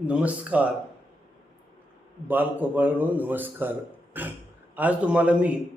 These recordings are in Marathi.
नमस्कार. बालकोबाळनो नमस्कार. आज तुम्हाला मी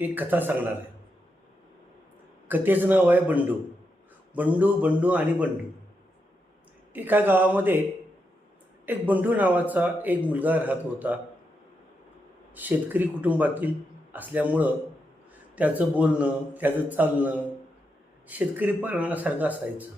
एक कथा सांगणार आहे. कथेचं नाव आहे बंडू. बंडू बंडू आणि बंडू. एका गावामध्ये एक बंडू नावाचा एक मुलगा राहत होता. शेतकरी कुटुंबातील असल्यामुळं त्याचं बोलणं त्याचं चालणं शेतकरी पाळण्यासारखं असायचं.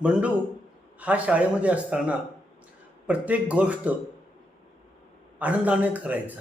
बंडू हा शाळेमध्ये असताना प्रत्येक गोष्ट आनंदाने करायचा.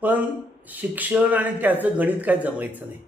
पण शिक्षण आणि त्याचं गणित काय जमायचं नाही.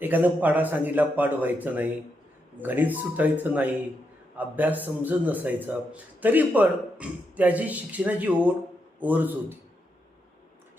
एखादं पाडा सांगितला पाठ व्हायचं नाही गणित सुटायचं नाही अभ्यास समजत नसायचा तरी पण त्याची शिक्षणाची ओढ ओरच होती.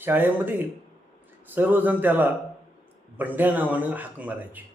शाळेमध्ये सर्वजण त्याला बंड्या नावानं हाक मारायचे.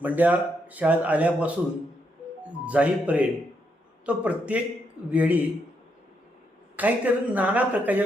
बंड्या शाळेत आल्यापासून जाईपर्यंत तो प्रत्येक वेळी काहीतरी नाना प्रकारच्या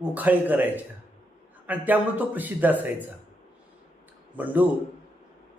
उखाळी करायच्या आणि त्यामुळे तो प्रसिद्ध असायचा. बंडू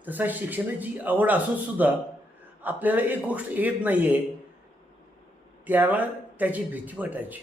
तसा शिक्षणाची आवड असून सुद्धा आपल्याला एक गोष्ट येत नाही आहे त्याला त्याची भीती वाटायची.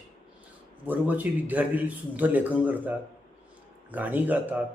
बरोबरचे विद्यार्थी सुंदर लेखन करतात गाणी गातात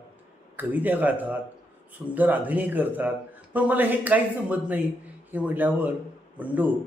कविता गातात सुंदर अभिनय करतात. पण मला हे काहीच जमत नाही हे म्हटल्यावर बंडू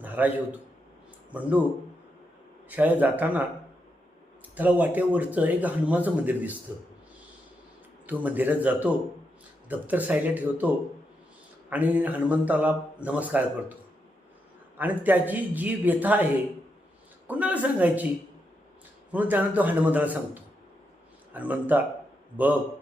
नाराज होतो. बंडू शाळेत जाताना त्याला वाटेवरचं एक हनुमानचं मंदिर दिसतं. तो मंदिरात जातो दप्तर साईडला ठेवतो आणि हनुमंताला नमस्कार करतो. आणि त्याची जी व्यथा आहे कुणाला सांगायची? म्हणून त्यानं तो हनुमंताला सांगतो. हनुमंता बघ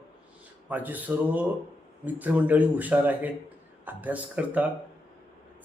माझे सर्व मित्रमंडळी हुशार आहेत अभ्यास करतात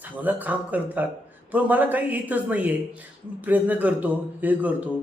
चांगलं काम करतात. पण मला काही येतच नाही आहे प्रयत्न करतो हे करतो.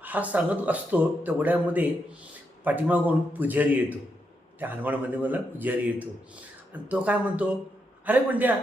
हा सांगत असतो तेवढ्यामध्ये पाठीमागून पुजारी येतो. त्या हनुमानामध्ये मला पुजारी येतो. आणि तो काय म्हणतो अरे पंड्या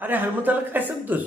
अरे हनुमंताला काय सांगतोस?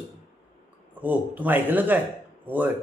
हो तुम्ही ऐकलं काय? होय.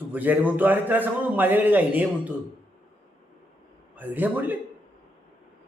तू पुजारी म्हणतो. अरे त्याला सांगू माझ्याकडे आयडिया म्हणतो. आयडिया बोलले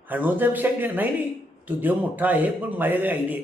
हनुमंतापेक्षा आयडिया नाही नाही. तो देव मोठा आहे पण माझ्याकडे आयडिया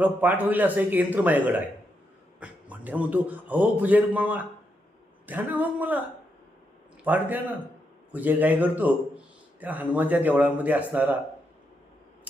तुला पाठ होईल असं एक यंत्र माझ्याकडं आहे. म्हणते म्हणतो अहो पुजारी मामा द्या ना मग मला. पाठ द्या ना. पूजे काय करतो त्या हनुमानच्या देवळामध्ये असणारा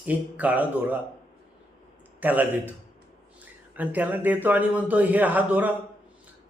एक काळा दोरा त्याला देतो. आणि त्याला देतो आणि म्हणतो हे हा दोरा.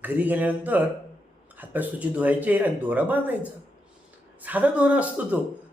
घरी गेल्यानंतर हातपाय स्वच्छ धुवायचे आणि दोरा बांधायचा. साधा दोरा असतो तो.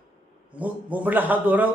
मग मग म्हटलं हा दोरा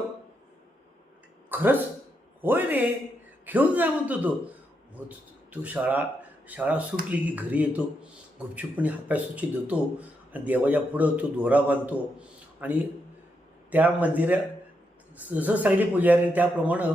खरंच होय रे. घेऊन जा म्हणतो तो. तो शाळा शाळा सुटली की घरी येतो. गुपचूपणे हातपाय देतो आणि देवाच्या पुढं तो दोरा बांधतो. आणि त्या मंदिरा जसं सांगितले पुजारी त्याप्रमाणे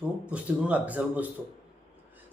तो पुस्तक अभ्यासाला बसतो.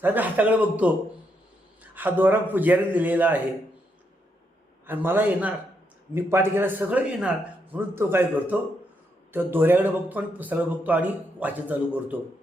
साधा हाताकडे बघतो. हा दोरा पुजारी दिलेला आहे. आणि मला येणार. मी पाठ केला सगळं येणार. म्हणून तो काय करतो? त्या दोऱ्याकडे बघतो आणि पुस्तकाकडे बघतो आणि वाचन चालू करतो.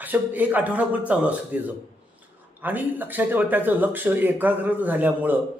अशा एक आठवडाभर चालू असतं त्याचं आणि लक्षात ठेवा त्याचं लक्ष एकाग्र झाल्यामुळं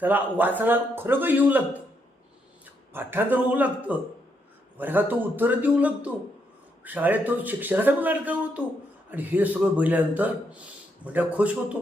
त्याला वाचायला खरोखर येऊ लागतं. पाठांतर होऊ लागतं. वर्गात तो उत्तरं देऊ लागतो. शाळेत तो शिक्षणाचा पण लाडका होतो. आणि हे सगळं बघितल्यानंतर मोठ्या खुश होतो.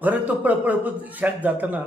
परत तो पळपळपत शाळेत जाताना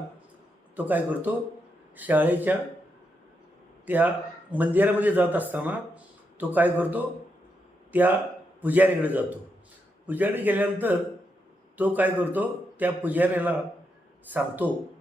तो काय करतो? शाळेच्या त्या मंदिरामध्ये जात असताना तो काय करतो? त्या पुजारीकडे जातो. पुजारी गेल्यानंतर तो काय करतो? त्या पुजाऱ्याला सांगतो.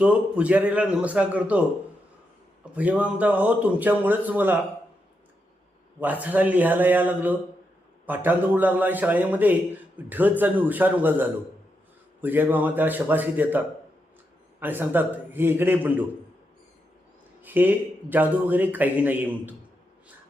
तो पुजारीला नमस्कार करतो. पुजारी म्हणता अहो तुमच्यामुळेच मला वाचायला लिहायला यायला लागलं. पाठांतर होऊ लागला. आणि शाळेमध्ये ढचा मी हुशार उगा झालो. पुजारी मामा त्याला शबासकी देतात आणि सांगतात हे इकडे बंडू. हे जादू वगैरे काही नाही आहे म्हणतो.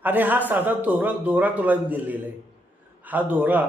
अरे हा साधा दोरा दोरा तुला दिलेला आहे. हा दोरा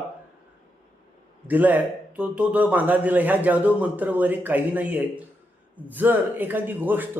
दिला आहे तो तो तो बांधा दिला ह्या जादू मंत्र वगैरे काही नाही आहे जर एखादी गोष्ट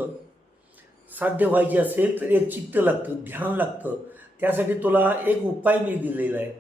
साध्य व्हायची असेल तर एक चित्त लागतं ध्यान लागतं. त्यासाठी तुला एक उपाय मी दिलेला आहे.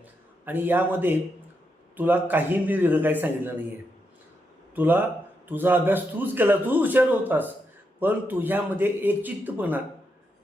आणि यामध्ये तुला काही मी वेगळं काही सांगितलं नाही आहे तुला तुझा अभ्यास तूच केला तू हुशार होतास. पण तुझ्यामध्ये एक चित्तपणा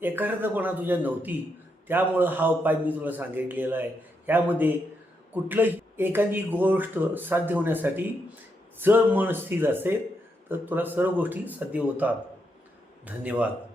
एकाग्रतापणा तुझ्या नव्हती. त्यामुळं हा उपाय मी तुला सांगितलेला आहे. यामध्ये कुठलंही एखादी गोष्ट साध्य होण्यासाठी जर मन स्थिर असेल तर तुला सर्व गोष्टी साध्य होतात. धन्यवाद.